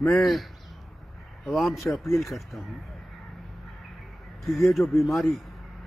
मैं आवाम से अपील करता हूँ कि ये जो बीमारी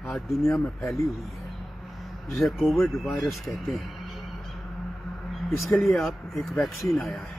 आज दुनिया में फैली हुई है, जिसे कोविड वायरस कहते हैं, इसके लिए अब एक वैक्सीन आया है,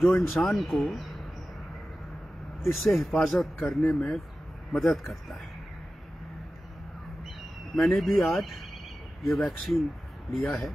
जो इंसान को इससे हिफाजत करने में मदद करता है। मैंने भी आज ये वैक्सीन लिया है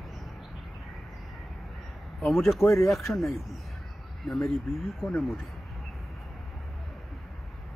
और मुझे कोई रिएक्शन नहीं हुई है। न मेरी बीवी को न मुझे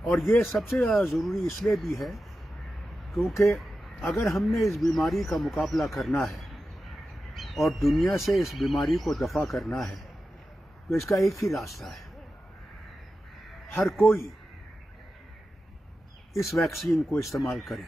और ये सबसे ज़्यादा ज़रूरी इसलिए भी है क्योंकि अगर हमने इस बीमारी का मुकाबला करना है और दुनिया से इस बीमारी को दफ़ा करना है तो इसका एक ही रास्ता है। हर कोई इस वैक्सीन को इस्तेमाल करे।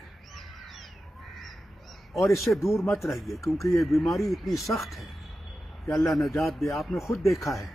और इससे दूर मत रहिए, क्योंकि ये बीमारी इतनी सख्त है कि अल्लाह नजात दे। आपने खुद देखा है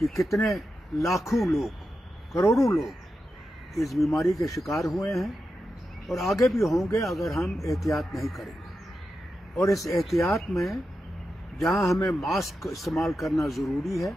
कि कितने लाखों लोग, करोड़ों लोग इस बीमारी के शिकार हुए हैं और आगे भी होंगे अगर हम एहतियात नहीं करेंगे। और इस एहतियात में जहाँ हमें मास्क इस्तेमाल करना ज़रूरी है,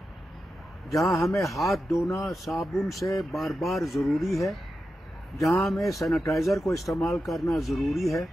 जहाँ हमें हाथ धोना, साबुन से बार बार ज़रूरी है, जहाँ हमें सैनिटाइज़र को इस्तेमाल करना ज़रूरी है,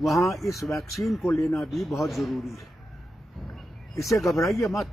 वहाँ इस वैक्सीन को लेना भी बहुत ज़रूरी है। इससे घबराइए मत।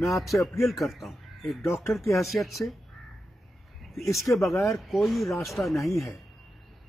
मैं आपसे अपील करता हूँ, एक डॉक्टर की हैसियत से, कि इसके बगैर कोई रास्ता नहीं है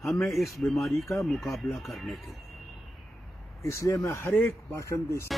हमें इस बीमारी का मुकाबला करने के लिए। इसलिए मैं हर एक बाशिंदे से